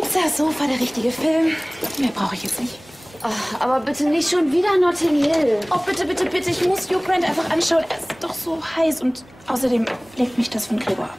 Pizza, Sofa, der richtige Film. Mehr brauche ich jetzt nicht. Ach, aber bitte nicht schon wieder Notting Hill. Oh, bitte, bitte, bitte. Ich muss Hugh Grant einfach anschauen. Er ist doch so heiß. Und außerdem lenkt mich das von Gregor ab.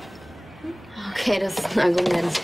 Okay, das ist ein Argument.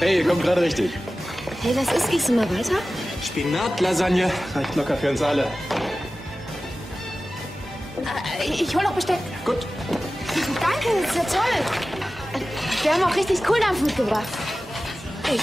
Hey, ihr kommt gerade richtig. Hey, was ist? Gehst du mal weiter? Spinatlasagne reicht locker für uns alle. Äh, Ich hol noch Besteck. Gut. Danke, das ist ja toll. Wir haben auch richtig Kohldampf mitgebracht. Ich.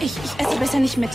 Ich, ich esse besser nicht mit.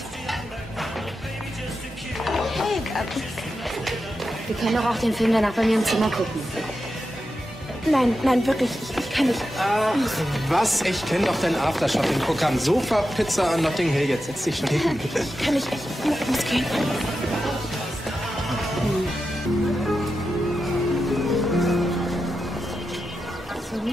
Hey, wir können doch auch den Film danach bei mir im Zimmer gucken. Nein, nein, wirklich. Ich, ich kann nicht. Was? Ich kenne doch dein Aftershopping-Programm. Sofa, Pizza an Notting Hill. Jetzt setz dich schon hin. Ich kann nicht. Ich mu- muss gehen.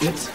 Jetzt?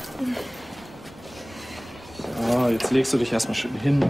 So, jetzt legst du dich erstmal schön hin.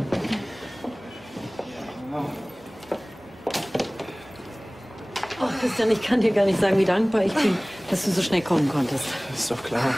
Ach, Christian, ich kann dir gar nicht sagen, wie dankbar ich bin, dass du so schnell kommen konntest. Ist doch klar.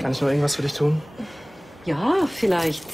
Kann ich noch irgendwas für dich tun? Ja, vielleicht.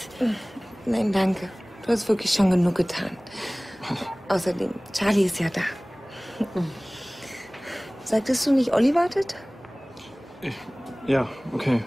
Nein, danke. Du hast wirklich schon genug getan. Außerdem, Charlie ist ja da. Sagtest du nicht, Olli wartet? Ja, okay.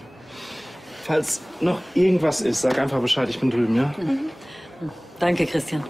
Falls noch irgendwas ist, sag einfach Bescheid. Ich bin drüben, ja? Danke, Christian.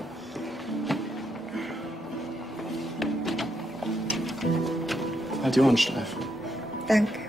Halt die Ohren steif. Danke.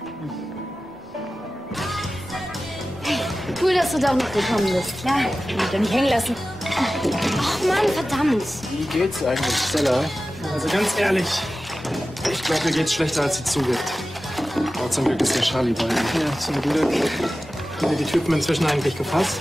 Cool, dass du doch noch gekommen bist. Ja, mich doch nicht hängen lassen. Ach Mann, verdammt. Wie geht's eigentlich, Stella? Also ganz ehrlich, ich glaube, mir geht's schlechter, als sie zugibt. Aber zum Glück ist der Charlie bei mir. Ja, zum Glück. Haben wir die Typen inzwischen eigentlich gefasst?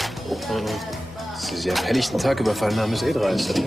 Dass Sie sie am helllichten Tag überfallen haben, ist eh dreist. Und?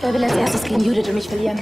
Wer will als erstes gegen Judith und mich verlieren?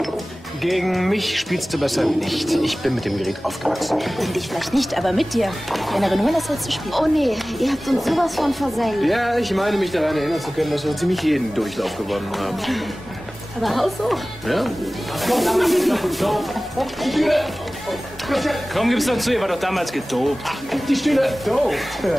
Gegen mich spielst du besser nicht. Ich bin mit dem Gerät aufgewachsen. Gegen dich vielleicht nicht, aber mit dir. Ich erinnere nur an das letzte Spiel. Oh nee, ihr habt uns sowas von versenkt. Ja, ich meine mich daran erinnern zu können, dass wir ziemlich jeden Durchlauf gewonnen haben. Aber auch so. Ja? Komm, gib's doch zu, ihr war doch damals gedopt. Die Stühle. Dope. Wenn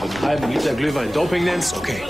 du einen halben Liter Glühwein Doping nennst, okay.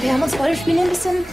Wir haben uns vor dem Spiel ein bisschen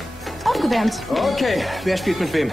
aufgewärmt. Okay, wer spielt mit wem?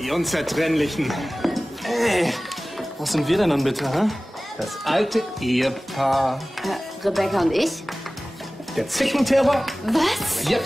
Die Unzertrennlichen. Ey, was sind wir denn dann bitte, hä? Das alte Ehepaar. Äh, Rebecca und ich? Der Zichenterror? Was? Ja.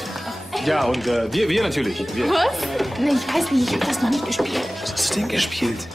Ja, und äh, wir, wir natürlich. Wir. Was? Nee, ich weiß nicht, ich habe das noch nicht gespielt. Was hast du denn gespielt?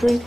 Bridge,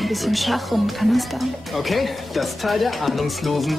ein bisschen Schach und Kanister. Okay, das Teil der Ahnungslosen.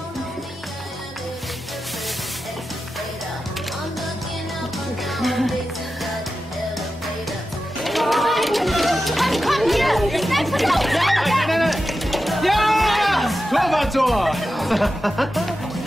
Torwarttor!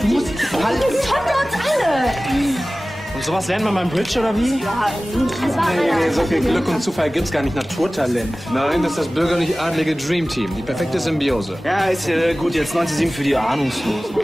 du musst halten. Von uns alle! Und sowas lernt man beim Bridge, oder wie? Nee, nee, so viel Glück und Zufall gibt's gar nicht. Naturtalent. Nein, das ist das bürgerlich-adlige Dream Team. Die perfekte Symbiose. Ja, ist ja gut, jetzt 97 für die Ahnungslosen.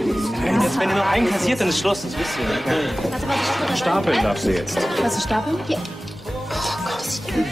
Jetzt, wenn ihr noch einen kassiert, dann ist Schluss, das wisst ihr. Stapeln darfst du jetzt. Was ist Stapeln? Ja.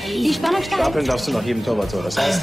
Die Spannung steigt. Stapeln darfst du nach jedem Torwarttor. Das heißt,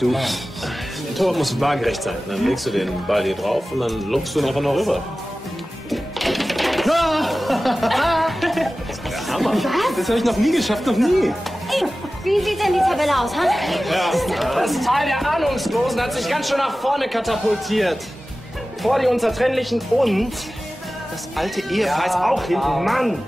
du. Der Torwart muss waagerecht sein. Dann legst du den Ball hier drauf und dann lupfst du ihn einfach noch rüber. Das habe ich noch nie geschafft, noch nie. Wie sieht denn die Tabelle aus, ha? Das Teil der Ahnungslosen hat sich ganz schön nach vorne katapultiert. Vor die Unzertrennlichen und das alte Ehepaar ist auch hinten. Mann!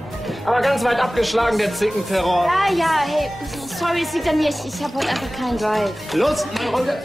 Aber ganz weit abgeschlagen, der Zickenterror. Ja, ja, hey, sorry, es liegt an mir. Ich, ich habe heute einfach keinen Drive. Los, mal runter.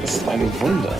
Das ist ein Wunder.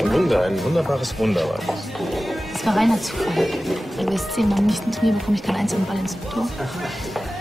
Ein Wunder, ein wunderbares Wunder war das. Das war reiner Zufall. Ihr wisst, zehnmal im nächsten Turnier bekomme ich keinen einzigen Ball ins Tor.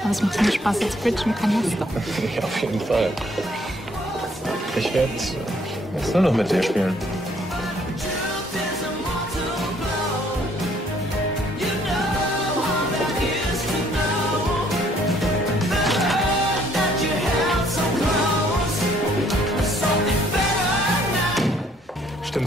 Aber es macht mehr Spaß als Bridge und Kanister. Ja, auf jeden Fall. Ich werde jetzt nur noch mit dir spielen.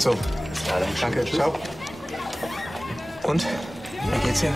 So. Bezahlung. Danke, ciao. Und? Wie geht's dir?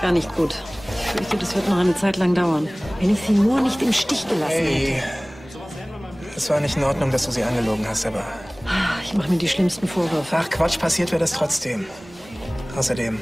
Gar nicht gut. Ich fürchte, das wird noch eine Zeit lang dauern. Wenn ich sie nur nicht im Stich gelassen hätte. Hey, es war nicht in Ordnung, dass du sie angelogen hast, aber... Ah, Ich mache mir die schlimmsten Vorwürfe. Ach, Quatsch, passiert wäre das trotzdem. Außerdem,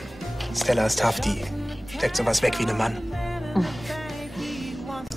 Stella ist die steckt sowas weg wie ein Mann.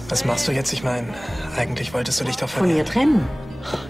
Was machst du jetzt? Ich meine, eigentlich wolltest du dich doch Von verlieren. ihr trennen?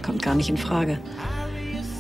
Kommt gar nicht in Frage.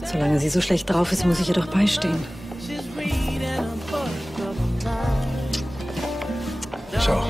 Solange sie so schlecht drauf ist, muss ich ihr doch beistehen. Schau.